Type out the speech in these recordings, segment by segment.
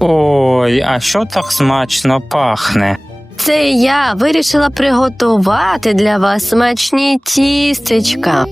Ой, а що так смачно пахне? Це я вирішила приготувати для вас смачні тістечка.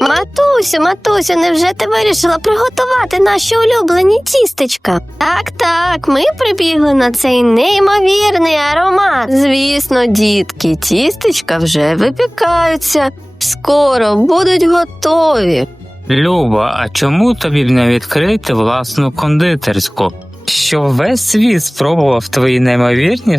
Матусю, матусю, невже ти вирішила приготувати наші улюблені тістечка? Так, так, ми прибігли на цей неймовірний аромат. Звісно, дітки, тістечка вже випікаються. Скоро будуть готові. Люба, а чому тобі б не відкрити власну кондитерську? Що весь світ спробував твої неймовірні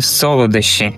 солодощі?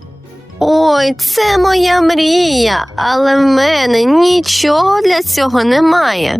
Ой, це моя мрія, але в мене нічого для цього немає.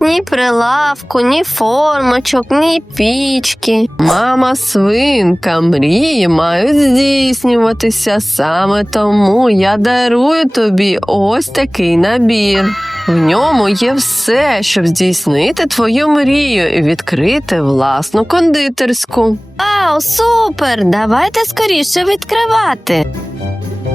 Ні прилавку, ні формочок, ні пічки. Мама свинка, мрії мають здійснюватися. Саме тому я дарую тобі ось такий набір. В ньому є все, щоб здійснити твою мрію і відкрити власну кондитерську. Вау, супер! Давайте скоріше відкривати.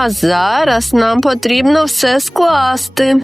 А зараз нам потрібно все скласти.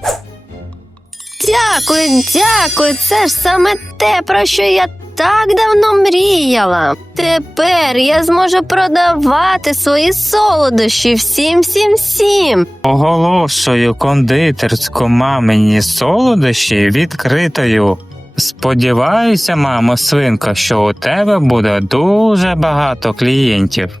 Дякую, дякую. Це ж саме те, про що я так давно мріяла. Тепер я зможу продавати свої солодощі всім, всім, всім. Оголошую кондитерську мамині солодощі відкритою. Сподіваюся, мамо свинко, що у тебе буде дуже багато клієнтів.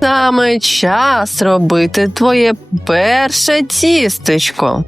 Саме час робити твоє перше тістечко.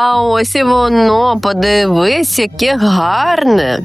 А ось і воно, подивись, яке гарне.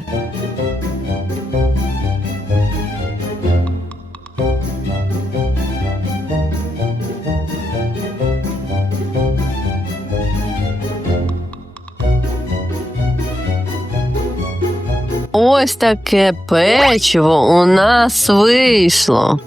Ось таке печиво у нас вийшло.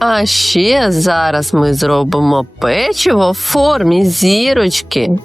А ще зараз ми зробимо печиво в формі зірочки.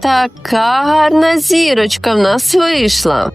Така гарна зірочка в нас вийшла.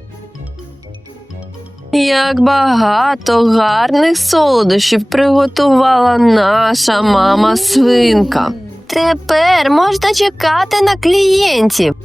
Як багато гарних солодощів приготувала наша мама свинка. Тепер можна чекати на клієнтів.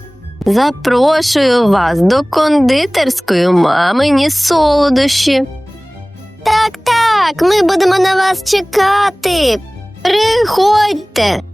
Запрошую вас до кондитерської мамині солодощі. Так, так, ми будемо на вас чекати. Приходьте.